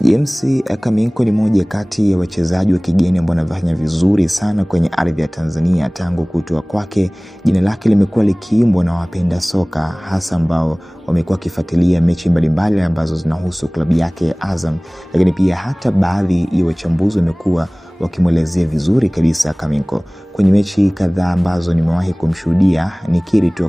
James Kaminko ni moja kati ya wachezaji wa kigeni ambao wanafanya vizuri sana kwenye ardhi ya Tanzania. Tangu kutua kwake, jina lake limekuwa likiimbwa na wapenda soka, hasa ambao wamekuwa wakifuatilia mechi mbalimbali ambazo zinahusu klabu yake ya Azam, lakini pia hata baadhi ya wachambuzi wamekuwa wakimwelezea vizuri kabisa Kaminko kwenye mechi kadhaa ambazo nimewahi kumshuhudia. Nikiri tu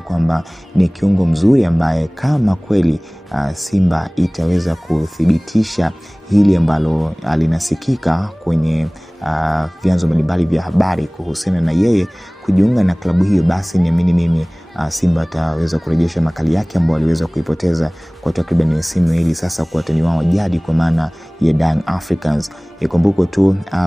kwamba ni kiungo mzuri ambaye kama kweli uh, Simba itaweza kuthibitisha hili ambalo linasikika kwenye uh, vyanzo mbalimbali vya habari kuhusiana na yeye kujiunga na klabu hiyo, basi niamini mimi uh, Simba ataweza kurejesha makali yake ambayo aliweza kuipoteza kwa takriban misimu hili sasa kwa watani wao jadi kwa maana ya Young Africans. Ikumbukwe tu uh,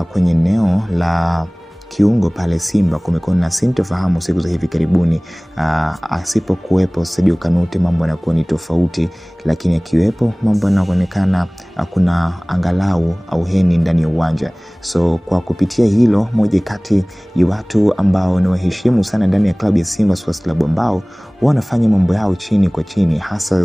kwenye eneo la kiungo pale Simba kumekuwa na sintofahamu siku za hivi karibuni. Uh, asipokuwepo Sadio Kanute mambo yanakuwa ni tofauti, lakini akiwepo mambo yanaonekana kuna angalau auheni ndani ya uwanja. So kwa kupitia hilo, moja kati ya watu ambao ni waheshimu sana ndani ya klabu ya Simba Sports Club ambao wanafanya mambo yao chini kwa chini, hasa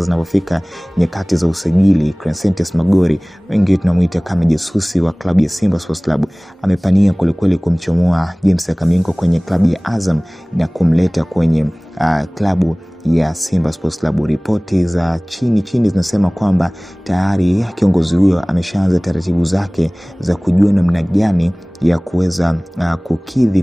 zinapofika nyakati za usajili. Crescentius Magori, wengi tunamuita kama jasusi wa klabu ya Simba Sports Club, amepania kwelikweli kumchomoa James Akamingo kwenye klabu ya Azam na kumleta kwenye uh, klabu ya Simba Sports Club. Ripoti za chini chini zinasema kwamba tayari kiongozi huyo ameshaanza taratibu zake za kujua namna gani ya kuweza uh, kukidhi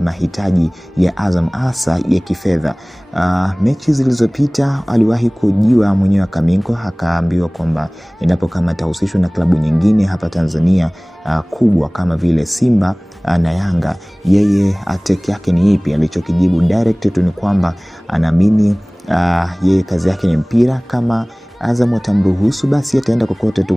mahitaji ya Azam hasa ya kifedha. Uh, mechi zilizopita aliwahi kujiwa mwenyewe Kaminko akaambiwa kwamba endapo kama atahusishwa na klabu nyingine hapa Tanzania uh, kubwa kama vile Simba uh, na Yanga, yeye ateki yake ni ipi? Alichokijibu direct tu ni kwamba anaamini Uh, yeye kazi yake ni mpira. Kama Azam watamruhusu basi ataenda kokote tu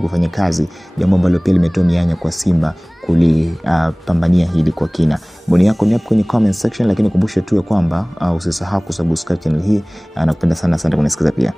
kufanya kazi, jambo ambalo pia limetoa mianya kwa Simba kulipambania uh, hili kwa kina. Maoni yako ni hapo kwenye comment section, lakini kumbusha tu ya kwamba uh, usisahau kusubscribe channel hii uh, nakupenda sana, asante kunisikiza pia.